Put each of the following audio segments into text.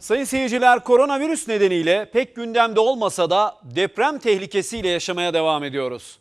Sayın seyirciler koronavirüs nedeniyle pek gündemde olmasa da deprem tehlikesiyle yaşamaya devam ediyoruz.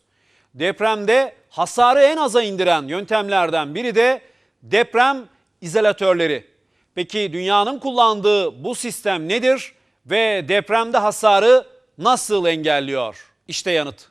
Depremde hasarı en aza indiren yöntemlerden biri de deprem izolatörleri. Peki dünyanın kullandığı bu sistem nedir ve depremde hasarı nasıl engelliyor? İşte yanıt.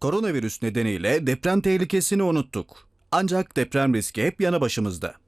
Koronavirüs nedeniyle deprem tehlikesini unuttuk. Ancak deprem riski hep yanı başımızda.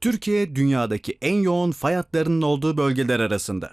Türkiye dünyadaki en yoğun fay hatlarının olduğu bölgeler arasında.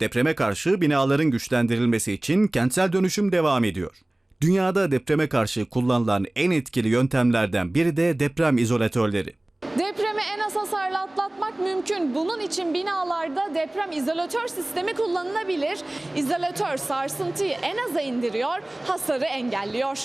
Depreme karşı binaların güçlendirilmesi için kentsel dönüşüm devam ediyor. Dünyada depreme karşı kullanılan en etkili yöntemlerden biri de deprem izolatörleri. Depremi en az hasarla atlatmak mümkün. Bunun için binalarda deprem izolatör sistemi kullanılabilir. İzolatör sarsıntıyı en aza indiriyor, hasarı engelliyor.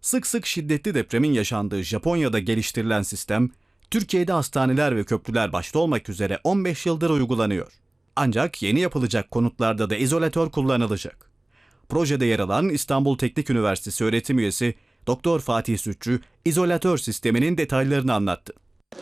Sık sık şiddetli depremin yaşandığı Japonya'da geliştirilen sistem, Türkiye'de hastaneler ve köprüler başta olmak üzere 15 yıldır uygulanıyor. Ancak yeni yapılacak konutlarda da izolatör kullanılacak. Projede yer alan İstanbul Teknik Üniversitesi öğretim üyesi Doktor Fatih Sütçü, izolatör sisteminin detaylarını anlattı.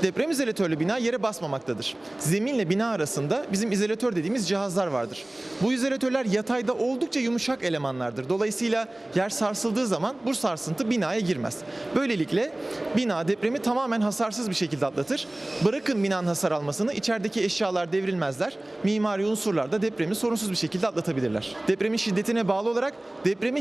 Deprem izolatörlü bina yere basmamaktadır. Zeminle bina arasında bizim izolatör dediğimiz cihazlar vardır. Bu izolatörler yatayda oldukça yumuşak elemanlardır. Dolayısıyla yer sarsıldığı zaman bu sarsıntı binaya girmez. Böylelikle bina depremi tamamen hasarsız bir şekilde atlatır. Bırakın binanın hasar almasını içerideki eşyalar devrilmezler. Mimari unsurlar da depremi sorunsuz bir şekilde atlatabilirler. Depremin şiddetine bağlı olarak depremi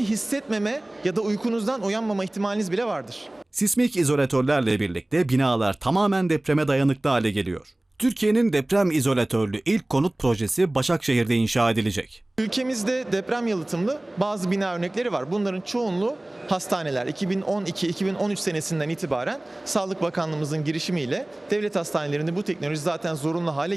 hissetmeme ya da uykunuzdan uyanmama ihtimaliniz bile vardır. Sismik izolatörlerle birlikte binalar tamamen depreme dayanıklı hale geliyor. Türkiye'nin deprem izolatörlü ilk konut projesi Başakşehir'de inşa edilecek. Ülkemizde deprem yalıtımlı bazı bina örnekleri var. Bunların çoğunluğu hastaneler. 2012-2013 senesinden itibaren Sağlık Bakanlığımızın girişimiyle devlet hastanelerinde bu teknoloji zaten zorunlu hale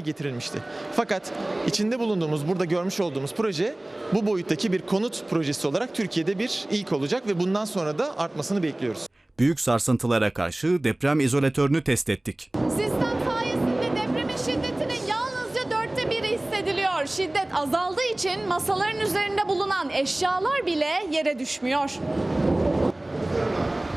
getirilmişti. Fakat içinde bulunduğumuz, burada görmüş olduğumuz proje bu boyuttaki bir konut projesi olarak Türkiye'de bir ilk olacak ve bundan sonra da artmasını bekliyoruz. Büyük sarsıntılara karşı deprem izolatörünü test ettik. Sistem sayesinde depremin şiddetinin yalnızca dörtte biri hissediliyor. Şiddet azaldığı için masaların üzerinde bulunan eşyalar bile yere düşmüyor.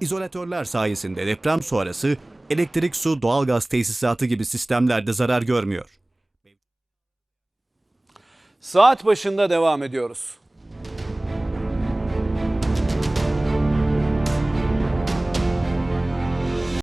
İzolatörler sayesinde deprem sonrası elektrik, su, doğalgaz tesisatı gibi sistemlerde zarar görmüyor. Saat başında devam ediyoruz.